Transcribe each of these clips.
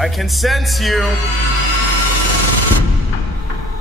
I can sense you.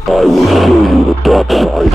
I will show you the dark side.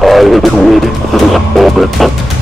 I have been waiting for this moment.